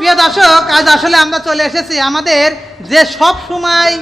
প্রিয় দর্শক আজ আসলে আমরা চলে এসেছি আমাদের যে সব সময়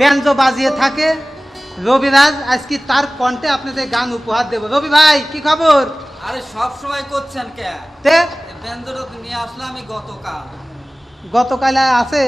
ব্যঞ্জ বাজিয়ে থাকে। রবিরাজ আজকে তার কণ্ঠে আপনাদের গান উপহার দেব? রবি ভাই কি খবর? আরে সব সময় করছেন কে? তে? বেন্দর নিয়ে আসলাম আমি গতকাল। গতকাল আছে?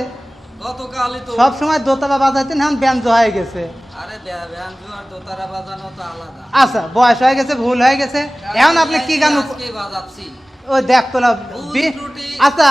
গতকালই তো। সব সময় দোতলা বাজাইতেন এখন ব্যঞ্জ হয়ে গেছে। আরে ব্যাঞ্জু আর দোতারা বাজানো তো আলাদা। আচ্ছা বয়স হয়ে গেছে ভুল হয়ে গেছে। এখন আপনি কি গান বাজাচ্ছি। ওই দেখতলা বি- আচ্ছা।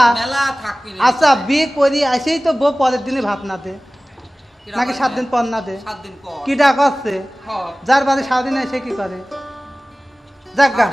আচ্ছা বিয়ে করি আসেই তো বউ পরের দিনে ভাত না দে। নাকি সাত দিন পর না দে? পর। করছে হ্যাঁ। যার বাদে সারাদিন এসে কি করে? যাক গা,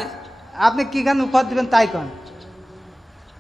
আপনি কি গান উপহার দিবেন তাই কন।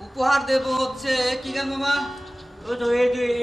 উপহার দেব হচ্ছে কি গান মামা?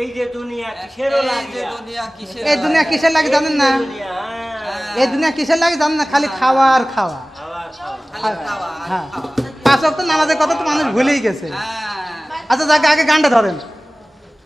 এই যে দুনিয়া কিসের এই যে লাগিয়া দুনিয়া কিসের এই দুনিয়া কিসের লাগে জানেন না? দুনিয়া, হ্যাঁ। এই দুনিয়া কিসের লাগে জানেন না? খালি খাওয়া আর খাওয়া। খাওয়া, খাওয়া। খালি খাওয়া আর হ্যাঁ। খাওয়া। পাঁচ অক্ট নামাজের কথা তো মানুষ ভুলেই গেছে। হ্যাঁ। আচ্ছা যাকে আগে গানটা ধরেন।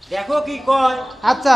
দেখো কি কয়। আচ্ছা।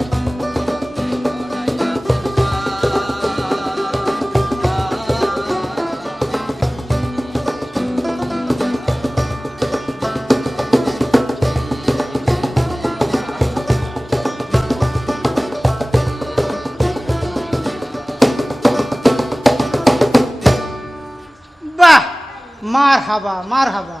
মার হাবা মার হাবা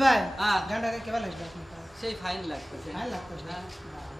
ভাই হ্যাঁ। লাগবে আপনার সেই ফাইন হ্যাঁ,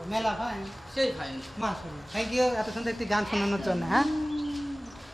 মেলা ফাইন সেই ফাইন থ্যাংক ইউ এত সুন্দর একটি গান শোনানোর জন্য হ্যাঁ?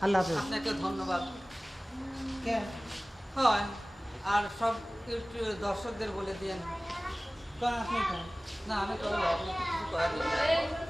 আল্লাহ হাফেজ। আপনাকে ধন্যবাদ। কে? হয়। আর সব দর্শকদের বলে দিয়েন।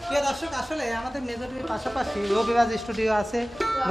প্রিয় দর্শক, আসলে আমাদের মেজর টিভির পাশাপাশি রবিবাজ স্টুডিও আছে।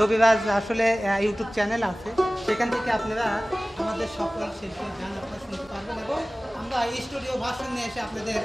রবিবাজ আসলে ইউটিউব চ্যানেল আছে। সেখান থেকে আপনারা আমাদের সকল শিল্পীর গান শুনতে পারবেন এবং আমরা এই স্টুডিও ভাষণ নিয়ে এসে আপনাদের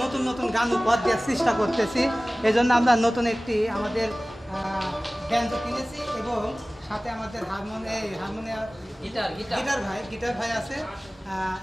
নতুন নতুন গান উপহার দেওয়ার চেষ্টা করতেছি। এই জন্য আমরা নতুন একটি আমাদের ব্যান্ড কিনেছি এবং সাথে আমাদের হারমোনিয়া হারমোনিয়াম গিটার গিটার। গিটার ভাই গিটার ভাই আছে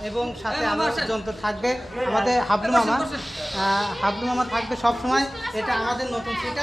এবং সাথে আমার যন্ত্র থাকবে আমাদের হাবলু মামা। হাবলু মামা থাকবে সব সময় এটা আমাদের নতুন সেট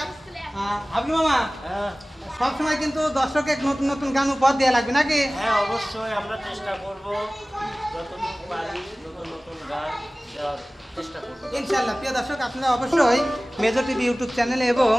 হাবলু মামা হ্যাঁ। সব সময় কিন্তু দর্শকের নতুন নতুন গান উপহার দেওয়া লাগবে নাকি? হ্যাঁ অবশ্যই আমরা চেষ্টা করব যতটুকু পারি নতুন নতুন গান দেওয়ার। চেষ্টা করব। ইনশাল্লাহ প্রিয় দর্শক আপনারা অবশ্যই মেজর টিভি ইউটিউব চ্যানেলে এবং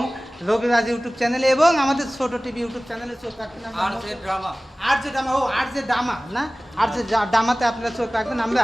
রবিবাজ ইউটিউব চ্যানেলে এবং আমাদের ছোট টিভি ইউটিউব চ্যানেলে চোখ রাখবেন আর যে ড্রামা। আর যে ডামা ও আর যে ডামা না? আর যে ড্রামাতে ডামাতে আপনারা চোখ রাখবেন আমরা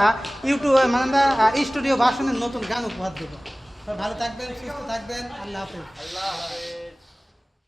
ইউটিউবে মানে আমরা স্টুডিও ভাষণের নতুন গান উপহার দেবো। ভালো থাকবেন সুস্থ থাকবেন আল্লাহ হাফিজ। আল্লাহ হাফেজ।